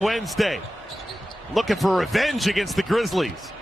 Wednesday. Looking for revenge against the Grizzlies.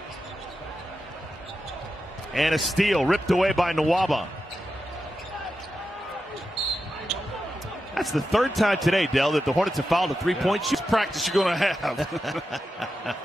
And a steal ripped away by Nwaba. That's the third time today, Dell, that the Hornets have fouled a three-point yeah. shoot. Practice you're going to have.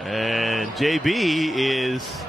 and JB is,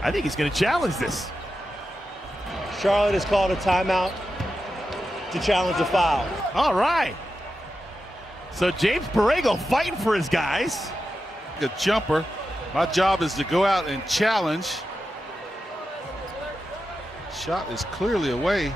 I think he's going to challenge this. Charlotte has called a timeout to challenge the foul. All right. So James Borrego fighting for his guys. A jumper. My job is to go out and challenge. Shot is clearly away.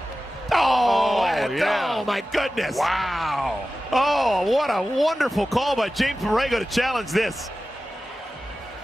Oh, oh, yeah. oh my goodness. Wow. Oh, what a wonderful call by James Borrego to challenge this.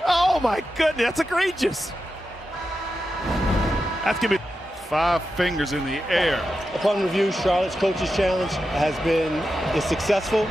Oh my goodness, that's egregious. That's going to be five fingers in the air. Upon review, Charlotte's coach's challenge has been is successful.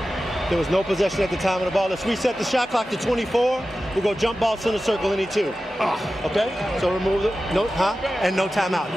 There was no possession at the time of the ball. Let's reset the shot clock to 24. We'll go jump ball center circle any two. Oh. Ah. Okay? So remove it. No, huh? And no timeout.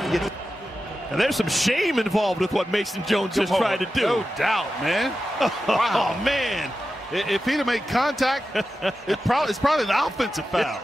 And there's some shame involved with what Mason Jones just tried to do. No doubt, man. Oh, wow. Oh, man. If he'd have made contact, it probably, it's probably an offensive foul.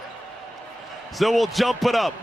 so we'll jump it up.